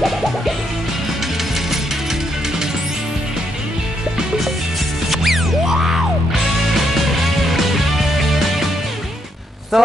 สวั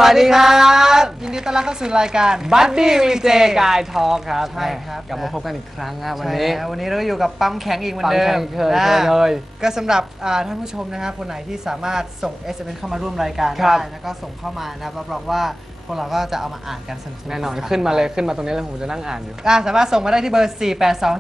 สดีครับยินดีต้อนรับเข้าสู่รายการ บัดดี้วีเจกายทอล์กครับใช่ครับกลับมานะพบกันอีกครั้งครับวันใช่นี้แล้ววันนี้เราก็อยู่กับปั๊มแข็งอีกเหมือนฟังเดิแข่มงเคยนะเคยเลยก็สำหรับอ่าท่านผู้ชมนะครับคนไหนที่สามารถส่ง SMS เข้ามาร่วมรายการครับได้แล้วก็ส่งเข้ามานะครับรับรองว่า พวกเราก็จะเอามาอ่านกันสนุกๆแน่นอนครับขึ้นมาเลยขึ้นมาตรงนี้เลยผมจะนั่งอ่านอยู่ อ่าสามารถส่งมาได้ที่เบอร์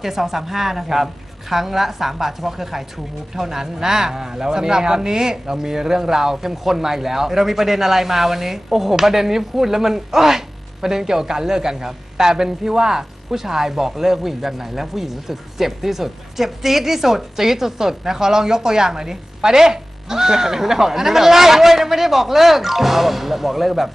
4827235 นะคครัรับบ ครั้งละ 3 บาทเฉพาะเครือข่าย True Move เท่านั้นนะอ่าแล้ววันสำนี้หรับครับวันนี้เรามีเรื่องราวเข้มข้นมาอีกแล้ว เรามีประเด็นอะไรมาวันนี้ โอ้โห ประเด็นนี้พูดแล้วมันเอ้ยประเด็นเกี่ยวกับการเลิกกันครับ แต่เป็นที่ว่าผู้ชายบอกเลิกผู้หญิงแบบไหน แล้วผู้หญิงรู้สึกเจ็บที่สุดเจ็บจี๊ดที่สุดจี๊ดสุดนะขอลองยกตัวอย่างหน่อยดิ ๆ ไปดิ ไม่ได้บอกอันนั้นมันไล่เว้ยนั่นไม่ได้บอกเลิกเอาแบบบอกเลิกแบบ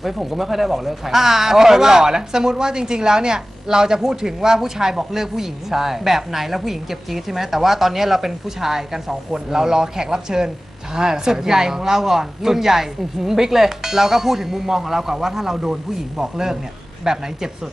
เฮ้ยผมก็ไม่ค่อยได้บอกเลิกใครอ่าโอ้สมยมติหว่าล่อนะ สมมติว่าจริง ๆ แล้วเนี่ยเราจะพูดถึงว่าผู้ชายบอกเลิกผู้หญิง ใช่แบบไหนแล้วผู้หญิงเจ็บจี๊ดใช่ไหมแต่ว่าตอนนี้เราเป็นผู้ชายกันสองคนอืมเรารอแขกรับเชิญใช่สุดใหญ่ของเราก่อนรุ่นใหญ่อื้อหือบิ๊กเลย เราก็พูดถึงมุมมองของเราก่อนว่าถ้าเราโดนผู้หญิงบอกเลิกเนี่ยแบบไหนเจ็บสุด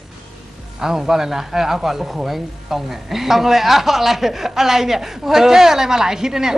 เอาผมก็เลยนะ เออเอาก่อนเลโอ้ยโหแม่งตรงไงต้องเลยเอาอะไรอะไรเนี่ยเพอเจออะไรมาหลายอาทิศแล้วเนี่ย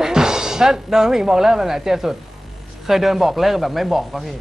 ถ้าโดนผู้หญิงบอกเลิกแบบไหนเจ็บสุด เคยเดินบอกเลิกแบบไม่บอกป่ะพี่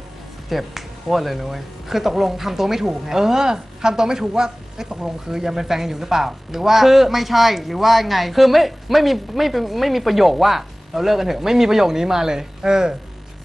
เจ็บโคตรเลยนุ้ย คือตกลงทำตัวไม่ถูกไงเออ ทำตัวไม่ถูกว่าเอ้ยตกลงคือยังเป็นแฟนกันอยู่หรือเปล่า หรือว่าคือ ไม่ใช่หรือว่าไงคือไม่ไม่มีไม่เป็นไม่มีประโยคว่าเราเลิกกันเถอะไม่มีประโยคนี้มาเลย เออ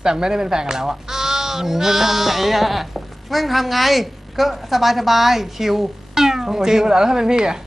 แต่ไม่ได้เป็นแฟนกันแล้วอะโอ้โหมันทำไงอะ แม่งทำไงก็สบายสบายๆชิล โอ้โหจริงคิดแล้วถ้าเป็นพี่อะ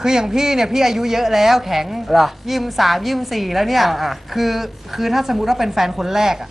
คืออย่างพี่เนี่ยพี่อายุเยอะแล้วแข็งเหรอยี่สามยี่สี่แล้วเนี่ย อ่าๆ คือคือถ้าสมมติว่าเป็นแฟนคนแรกอะม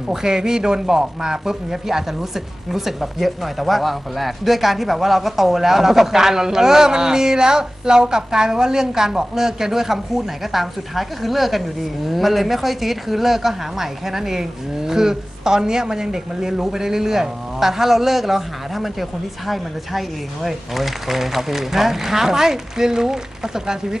โอเค พี่โดนบอกมาปุ๊บเนี้ยพี่อาจจะรู้สึกรู้สึกแบบเยอะหน่อยแต่เพว่าราะว่าคนแรก ด้วยการที่แบบว่าเราก็โตแล้วเราเราประสบการณ์มันเออ มัมันนมามีมีแล้วเรากลับกลายเป็นว่าเรื่องการบอกเลิกแกด้วยคำพูดไหนก็ตามสุดท้ายก็คือเลิกกันอยู่ดีอืมมันเลยไม่ค่อยจี๊ดคือเลิกก็หาใหม่แค่นั้นเองอืมคือตอนเนี้ยมันยังเด็กมันเรียนรู้ไปได้เรื่อยอ๋อๆแต่ถ้าเราเลิกเราหาถ้ามันเจอคนที่ใช่มันจะใช่เองเว้ยโอ้ยโอเคครับพี่นะหาไปเรียนรู้ประสบการณ์ชีวิต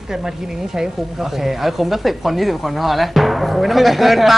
เกิดมาทีนึงใช้ให้คุ้มครับโอผเคมเอาให้คุ้มสักสิบคนยี่สิบคนพอนะโอ้ยนั่นมันก็เกินไป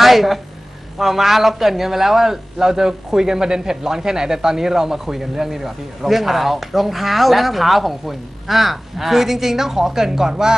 เอามาเราเกรินกันไปแล้วว่าเราจะคุยกันประเด็นเผ็ดร้อนแค่ไหน แต่ตอนนี้เรามาคุยกันเรื่องนี้ดีกว่าพี่รองเรื่องอะไรเท้ารองเท้าและนะครับผมเท้าของคุณ อ่า อ่า คือจริงๆต้องขอเกรินก่อนว่า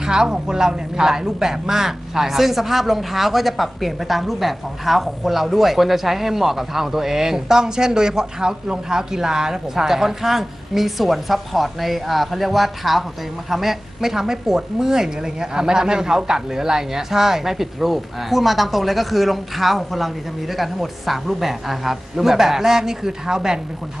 เท้าของคนเราเนี่ยมีครับหลายรูปแบบมาก ใช่ครับ ซึ่งสภาพรองเท้าก็จะปรับเปลี่ยนไปตามรูปแบบของเท้าของคนเราด้วย ควรจะใช้ให้เหมาะกับเท้าของตัวเอง ถูกต้องเช่นโดยเฉพาะเท้ารองเท้ากีฬานะผมใช่จะค่อนข้างมีส่วนซัพพอร์ตในอ่าเขาเรียกว่าเท้าของตัวเองมาทำให้ไม่ทำให้ปวดเมื่อยหรืออะไรเงี้ยอ่าไม่ทำให้รองเท้ากัดหรืออะไรเงี้ย ใช่ ไม่ผิดรูปอ่าพูดมาตามตรงเลยก็คือรองเท้าของคนเราเนี่ยจะมีด้วยกันทั้งหมด 3 รูปแบบ อ่าครับรูปแบบแรกนี่คือเท้าแบนเป็นคนเท้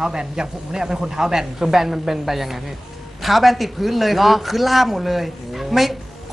าแบนอย่างผมเนี่ยเป็นคนเท้าแบนคือแบนมันเป็นไปยังไงพี่ เท้าแบนติดพื้นเลยเหรคืออคือลาบหมดเลยโอ้ไม่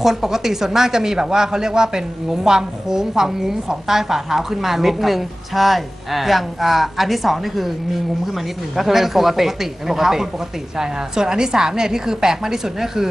คนปกติส่วนมากจะมีแบบว่าเขาเรียกว่าเป็นงุ้มความโค้งความงุ้มของใต้ฝ่าเท้าขึ้นมานินิดนึงใช่ อ่าอย่างอ่าอันที่สองนี่คือมีงุ้มขึ้นมานิดนึงก็คือเป็นนั่นปกติปกติเป็เป็นนปกติเท้าคนปกติ ใช่ฮะ ส่วนอันที่สามเนี่ยที่คือแปลกมากที่สุดนั่นก็คือ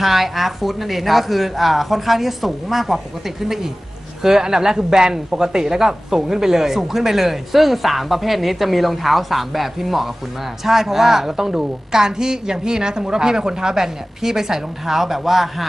high arc foot นั่นเองนั่ครันบก็คืออ่าค่อนข้างที่จะสูงมากกว่าปกติขึ้นไปอีก คืออันดับแรกคือแบนปกติแล้วก็สูงขึ้นไปเลย สูงขึ้นไปเลย ซึ่ง 3 ประเภทนี้จะมีรองเท้า 3 แบบที่เหมาะกับคุณมากใช่เพราะว่าเราต้องดู การที่อย่างพี่นะ สมมติว่าครับพี่เป็นคนเท้าแบนเนี่ย พี่ไปใส่รองเท้าแบบว่าไฮ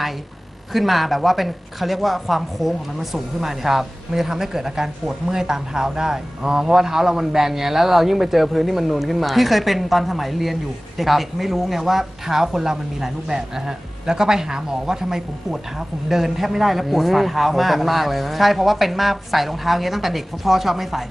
ขึ้นมาแบบว่าเป็นเขาเรียกว่าความโค้งของมันมันสูงขึ้นมาเนี่ยครับ มันจะทำให้เกิดอาการปวดเมื่อยตามเท้าได้ อ๋อเพราะว่าเท้าเรามันแบนไงแล้วเรายิ่งไปเจอพื้นที่มันนูนขึ้นมา พี่เคยเป็นตอนสมัยเรียนอยู่ครับเด็กๆไม่รู้ไงว่าเท้าคนเรามันมีหลายรูปแบบนะฮะ แล้วก็ไปหาหมอว่าทำไมผมปวดเท้าผมเดินแทบไม่ได้แล้วปวดอืมฝ่าเท้าโหมากเป็นมากเลยนะ ใช่เพราะว่าเป็นมากใส่รองเท้าอย่างเงี้ยตั้งแต่เด็กเพราะพ่อชอบไม่ใส่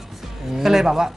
อืมก็เลยแบบว่า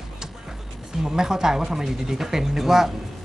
ผมไม่เข้าใจว่าทำไมอยู่ดีๆ ก็เป็นนึกว่า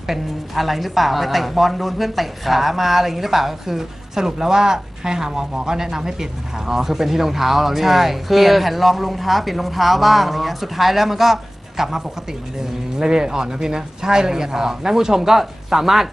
เป็นอะไรหรือเปล่า อ่า ไปเตะบอลโดนเพื่อนเตะครัขาบมาอะไรอย่างนี้หรือเปล่าก็คือ สรุปแล้วว่าให้หาหมอหมอก็แนะนำให้เปลี่ยนรองเท้า อ๋อคือเป็นที่รองเท้าเรานี่ใช่เองเปคือลี่ยนแผ่นรองรองเท้าเปลี่ยนรองเท้าบ้างอ๋อออะไรเงี้ย สุดท้ายแล้วมันก็กลับมาปกติเหมือนเดิอืมมละเอียดอ่อนนะพี่นะใช่ละเอียดอ่อน ท่านผู้ชมก็สามารถ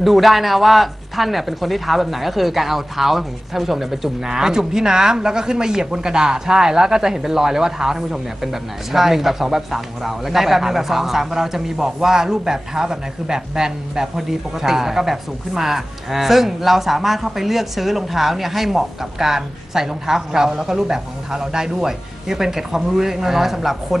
ดูได้นะครับว่าท่านเนี่ยเป็นคนที่เท้าแบบไหนก็คือการเอาเท้าของท่านผู้ชมเนี่ยไปจุ่มน้ำไปจุ่มที่น้ำแล้วก็ขึ้นมาเหยียบบนกระดาษ ใช่แล้วก็จะเห็นเป็นรอยเลยว่าเท้าท่านผู้ชมเนี่ยเป็นแบบไหนใช่ แบบหนึ่งคแบรับบสองแบบสามของเรา แล้วก็ในแบบหนึ่งไปแบบสองหสามเราจะมีบอกว่ารูปแบบเท้าแบบไหนคือแบบแบนแบบพอดีปกติใช่แล้วก็แบบสูงขึ้นมา อ่าซึ่งเราสามารถเข้าไปเลือกซื้อรองเท้าเนี่ยให้เหมาะกับการใส่รองเท้าของเรา ครับแล้วก็รูปแบบของรองเท้าเราได้ด้วยนี่เป็นเกร็ดความรู้เล็กๆน้อยอ่าๆสำหรับคน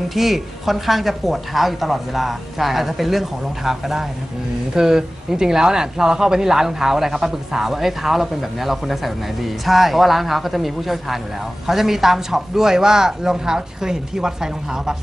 ที่ค่อนข้างจะปวดเท้าอยู่ตลอดเวลา ใช่ครับ อาจจะเป็นเรื่องของรองเท้าก็ได้นะครับ อืมคือจริงๆแล้วเนี่ยเราเข้าไปที่ร้านรองเท้าอะไรครับไปปรึกษาว่าเอ้ยเท้าเราเป็นแบบเนี้ยเราควรจะใส่แบบไหนดี ใช่ เพราะว่าร้านรองเท้าเขาจะมีผู้เชี่ยวชาญอยู่แล้ว เขาจะมีตามช็อปด้วยว่ารองเท้าเคยเห็นที่วัดไซส์รองเท้าปะ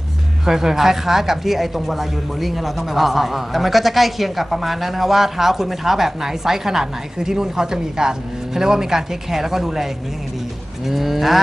เคยเคยคครับ ล้ายๆกับที่ไอ้ตรงเวลาโยนโบว์ลิ่งแล้วเราต้องไปวัดไซส์อ่าอ่าอ่าแต่มันก็จะใกล้เคียงกับประมาณนั้นนะครับว่าเท้าคุณเป็นเท้าแบบไหนไซส์ขนาดไหนคือที่นู่นเขาจะมีการเขาเรียกว่ามีการเทคแคร์แล้วก็ดูแลอย่างนี้อย่างดี อืมอ่า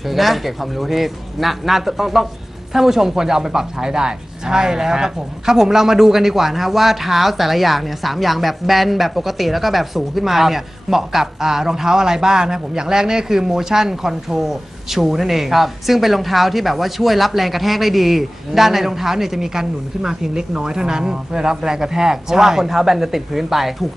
คือก็นะ เป็นเก็บความรู้ที่น่าน่าต้องต้องท่านผู้ชมควรจะเอาไปปรับใช้ได้ ใช่แล้วครับอ่าผมครับผมเรามาดูกันดีกว่านะครับว่าเท้าแต่ละอย่างเนี่ยสามอย่างแบบแบนแบบปกติแล้วก็แบบสูงขึ้นมาครับเนี่ยเหมาะกับอารองเท้าอะไรบ้างนะครับผมอย่างแรกเนี่ยคือ motion control shoe นั่นเอง ครับซึ่งเป็นรองเท้าที่แบบว่าช่วยรับแรงกระแทกได้ดี อืม ด้านในรองเท้าเนี่ยจะมีการหนุนขึ้นมาเพียงเล็กน้อยเท่านั้น อ๋อเพื่อรับแรงกระแทก เพราะว่าใช่คนเท้าแบนจะติดพื้นไป ถูก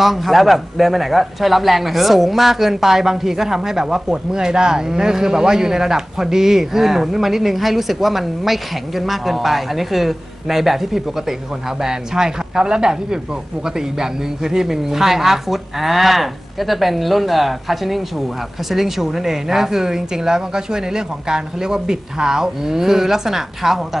ต้องครับแล้วแบบเดินไปไหนก็ช่วยรับแรงหน่อยเถอะสูงมากเกินไปบางทีก็ทำให้แบบว่าปวดเมื่อยได้อืมนั่นก็คือแบบว่าอยู่ในระดับพอดีคืออ่าหนุนขึ้นมานิดนึงให้รู้สึกว่ามันไม่แข็งจนมากเกินไป อ๋ออันนี้คือ ในแบบที่ผิดปกติคือคนเท้าแบนใช่ครับครับแล้วแบบที่ผิดปกติอีกแบบหนึ่งคือที่เป็นงุ้ม High ขึ้นมา arch foot อ่าครับผม ก็จะเป็นรุ่นเอ่อ cushioning shoe ครับ คัชลิงชูนั่นเองนั่นครัก็บคือจริงๆแล้วมันก็ช่วยในเรื่องของการเขาเรียกว่าบิดเท้า อืมคือลักษณะเท้าของแต่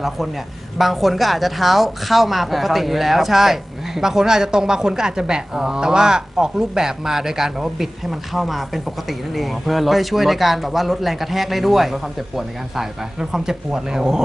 ละคนเนี่ย บางคนก็อาจจะเท้าเข้ามาปกติอยู่แล้วครับใช่ครับบางคนก็อาจจะตรงบางคนก็อาจจะแบะออกอ๋อแต่ว่าออกรูปแบบมาโดยการแบบว่าบิดให้มันเข้ามาเป็นปกตินั่นเองอ๋อเพื่อลดจะช่วยลดในการแบบว่าลดแรงกระแทกได้ด้วยลดความเจ็บปวดในการใส่ไป ลดความเจ็บปวดเลยโอ้โห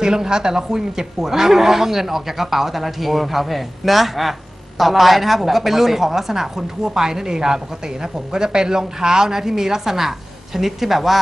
ซื้อรองเท้าแต่ละคู่มันเจ็บปวดมากเพราะว่าเงินออกจากกระเป๋าแต่ละทีโอ้รองเท้าแพงนะ อะ ต่อไปนะครับผมแบบก็เป็นรุ่นปติของลักษณะคนทั่วไปนั่นเองครับ ปกตินะผมก็จะเป็นรองเท้านะที่มีลักษณะชนิดที่แบบว่า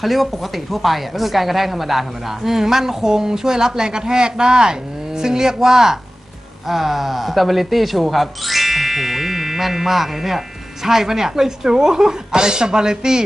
เขาเรียกว่าปกติทั่วไปอะก็คือการกระแทกธรรมดาธรรมดา อืมมั่นคงช่วยรับแรงกระแทกได้ อืม ซึ่งเรียกว่าเอ่อ stability shoe ครับ โอ้โหแม่นมากเลยเนี่ย ใช่ปะเนี่ย ไม่รู้ อะไร stability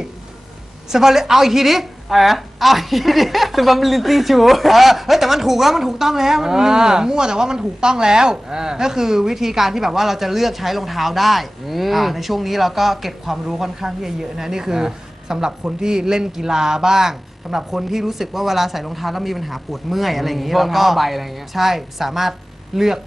stability เอาอีกทีดิอะไรนะ เอาอีกทีดิ stability shoe เออเฮ้ยแต่มันถูกแล้วมันถูกต้องแล้วมันมันเหมือนอ่ามั่วแต่ว่ามันถูกต้องแล้วอ่าก็คือวิธีการที่แบบว่าเราจะเลือกใช้รองเท้าได้อืมอ่าในช่วงนี้เราก็เก็บความรู้ค่อนข้างที่จะเยอะนะนี่คืออา สำหรับคนที่เล่นกีฬาบ้างสำหรับคนที่รู้สึกว่าเวลาใส่รองเท้าแล้วมีปัญหาปวดเมื่อยอะไรอย่างนี้พวกเราก็ผ้าใบอะไรเงี้ย ใช่สามารถเลือก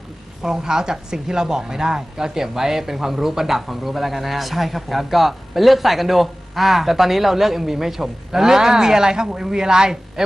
รองเท้าจากสิ่งที่เราบอกไปได้ ก็เก็บไว้เป็นความรู้ประดับความรู้ไปแล้วกันนะฮะใช่ครับผม ครับก็ไปเลือกใส่กันดู อ่าแต่ตอนนี้เราเลือก MV ไม่ชมแล้วเลือก MV อะไรครับผม MV อะไร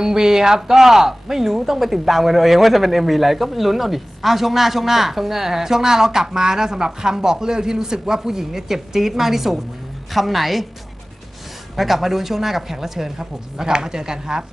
MV ครับก็ไม่รู้ต้องไปติดตามกันเอาเองว่าจะเป็น MV อะไรก็ลุ้นเอาดิอ้าวช่วงหน้าช่วงหน้า ช่วงหน้าฮะ ช่วงหน้าเรากลับมานะสำหรับคำบอกเลิกที่รู้สึกว่าผู้หญิงเนี่ยเจ็บจี๊ดมากที่สุดคำไหน ไปกลับมาดูช่วงหน้ากับแขกรับเชิญครับผม แล้วกลับมาเจอกันครับ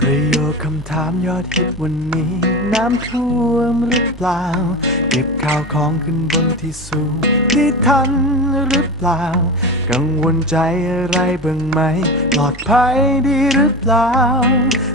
ประโย คคำถามยอดฮิตวันนี้ น้ำท่วมหรือเปล่า เก็บข้าวของขึ้นบนที่สูงได้ทันหรือเปล่า กังวลใจอะไรบ้างไหมปลอดภัยดีหรือเปล่า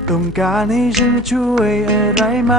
ต้องการให้ฉันช่วยอะไรไหม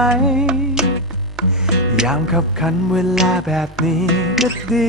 ยามขับขันเวลาแบบนี้ก็ดี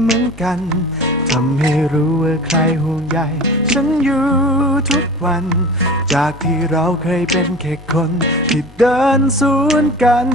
เหมือนกันทำให้รู้ว่าใครห่วงใยฉันอยู่ทุกวัน จากที่เราเคยเป็นแค่คนที่เดินสวนกัน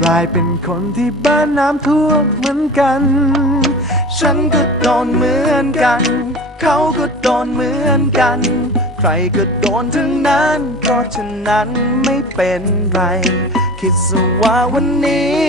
กลายเป็นคนที่บ้านน้ำท่วมเหมือนกัน ฉันก็โดนเหมือนกัน เขาก็โดนเหมือนกัน ใครก็โดนทั้งนั้น เพราะฉะนั้นไม่เป็นไร คิดซะว่าวันนี้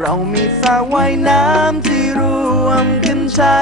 เรามีสระว่ายน้ำที่รวมกันใช้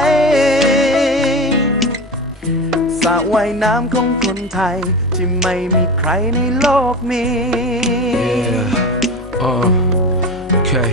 ระว่ายน้ำของคนไทย ที่ไม่มีใครในโลกนี้ Yeah. Uh, okay.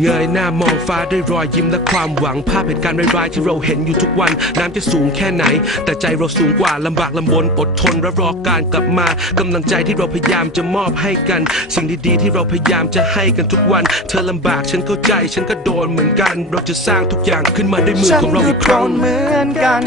เงยหน้ามองฟ้าด้วยรอยยิ้มและความหวังภาพเหตุการณ์ร้ายๆที่เราเห็นอยู่ทุกวัน น้ำจะสูงแค่ไหน แต่ใจเราสูงกว่าลำบากลำบนอดทนและรอการกลับมากำลังใจที่เราพยายามจะมอบให้กัน สิ่งดีๆที่เราพยายามจะให้กันทุกวัน เธอลำบากฉันเข้าใจ ฉันก็โดนเหมือนกัน เราจะสร้างทุกอย่างขึ้นมาด้วยมือของเราอีกครั้งเหมือนกัน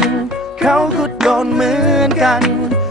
เขาก็โดนเหมือนกัน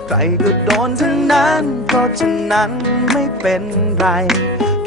ใครก็โดนทั้งนั้น เพราะฉะนั้นไม่เป็นไร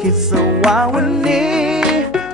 คิดซะว่าวันนี้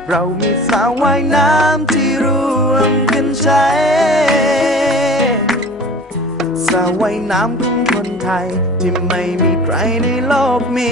เรามีสระว่ายน้ำที่รวมกันใช้สระว่ายน้ำของคนไทย ที่ไม่มีใครในโลกมี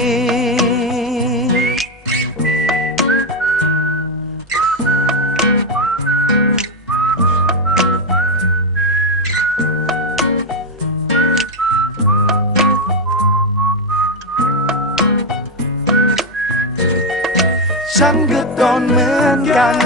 ฉันก็โดนเหมือนกัน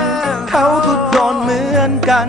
เขาก็โดนเหมือนกัน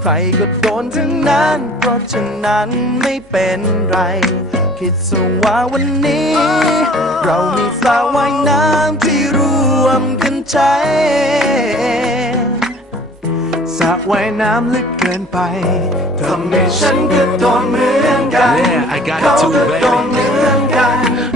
ใครก็โดนทั้งนั้น เพราะฉะนั้นไม่เป็นไร คิดสว่าวันนี้ เรามีสระว่ายน้ำที่รวมกันใช้สระว่ายน้ำลึกเกินไปทำให้ฉันก็โดนเหมือนกัน Yeah, I got เขาก็โดนเหมือนกัน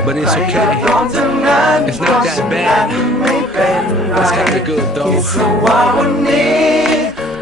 But it's ใครก็ okay. โดนทั้งนั้น It's not that bad. ไม่เป็นไร It's kinda good คิด though. สว่าวันนี้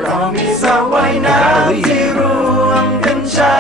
เรามีสระว่ายน้ำที่รวมกันใช้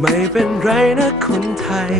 ไม่เป็นไรนะคนไทย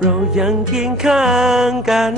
เรายังเคียงข้างกัน